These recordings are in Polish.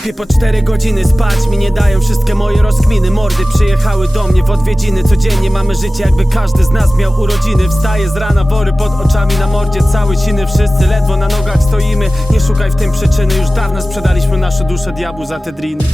Śpię po 4 godziny, spać. Mi nie dają wszystkie moje rozkminy. Mordy przyjechały do mnie w odwiedziny. Codziennie mamy życie jakby każdy z nas miał urodziny. Wstaję z rana, wory pod oczami na mordzie. Cały siny, wszyscy ledwo na nogach stoimy. Nie szukaj w tym przyczyny, już dawno sprzedaliśmy nasze dusze diabłu za te driny.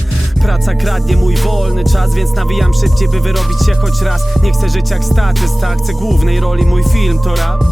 Praca kradnie mój wolny czas, więc nawijam szybciej by wyrobić się choć raz. Nie chcę żyć jak statysta, chcę głównej roli, mój film to rap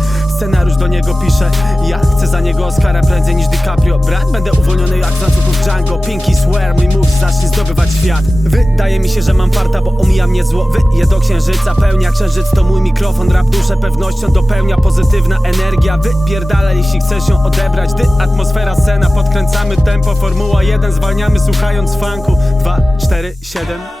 Scenariusz do niego piszę. Ja chcę za niego Oscara prędzej niż DiCaprio. Brat, będę uwolniony jak z łańcuchów Django. Pinky swear, mój mózg zacznie zdobywać świat. Wydaje mi się, że mam farta, bo omija mnie zło. Wyje do księżyca, pełnia księżyc to mój mikrofon. Rap duszę pewnością dopełnia pozytywna energia. Wypierdala jeśli chcesz ją odebrać. Gdy atmosfera scena, podkręcamy tempo. Formuła 1, zwalniamy słuchając funku. 2, 4, 7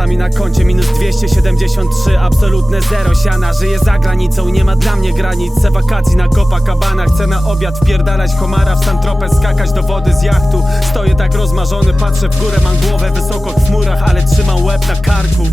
Czasami na koncie minus 273 Absolutne zero. Siana Żyję za granicą nie ma dla mnie granic. Chcę wakacji na Copacabana Chcę na obiad wpierdalać. Komara w Santropę Skakać do wody z jachtu. Stoję tak rozmarzony, patrzę w górę Mam głowę wysoko w chmurach Ale trzymam łeb na karku.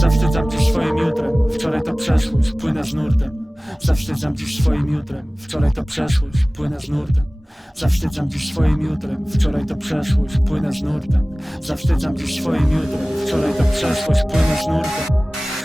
Zawstydzam dziś swoim jutrem Wczoraj to przeszłość, płynę z nurtem. Zawstydzam dziś swoim jutrem Wczoraj to przeszłość, płynę z nurtem Zawstydzam dziś swoim jutrem. Wczoraj to przeszłość, płynę z nurtem. Zawstydzam dziś swoim jutrem. Wczoraj to przeszłość, płynę z nurtem.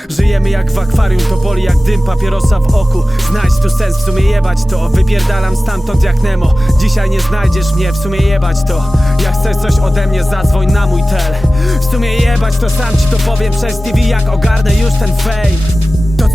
Żyjemy jak w akwarium, to boli jak dym papierosa w oku. Znajdź tu sens, w sumie jebać to. Wypierdalam stamtąd jak Nemo. Dzisiaj nie znajdziesz mnie, w sumie jebać to. Jak chcesz coś ode mnie, zadzwoń na mój tel W sumie jebać to sam ci to powiem. Przez TV Jak ogarnę już ten fame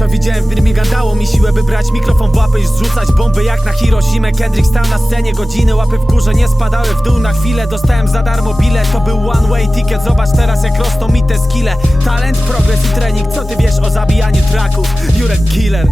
widziałem w Birmingham dało mi siłę by brać mikrofon w łapy i zrzucać bomby jak na Hiroshima. Kendrick stał na scenie godziny, łapy w górze nie spadały w dół. Na chwilę Dostałem za darmo bilet, to był one way ticket. Zobacz teraz jak rosną mi te skille. Talent, progres i trening, co ty wiesz o zabijaniu traków? Jurek Killer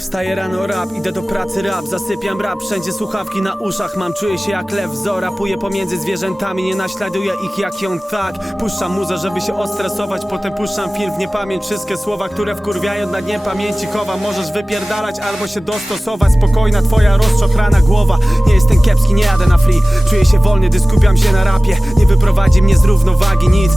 Wstaję rano rap, idę do pracy rap Zasypiam rap, wszędzie słuchawki na uszach Mam, czuję się jak lew, zo Rapuję pomiędzy zwierzętami, nie naśladuję ich jak ją tak. Puszczam muzę, żeby się ostresować Potem puszczam film w niepamięć Wszystkie słowa, które wkurwiają na dnie pamięci chowam Możesz wypierdalać albo się dostosować Spokojna twoja rozczochrana głowa. Nie jestem kiepski, nie jadę na free Czuję się wolny, gdy skupiam się na rapie. Nie wyprowadzi mnie z równowagi nic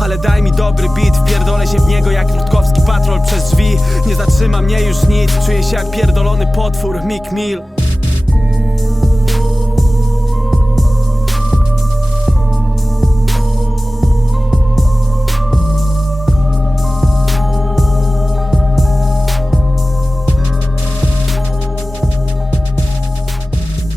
Ale daj mi dobry beat, wpierdolę się w niego jak Rutkowski patrol przez drzwi. Nie zatrzyma mnie już nic, czuję się jak pierdolony potwór Mick Mill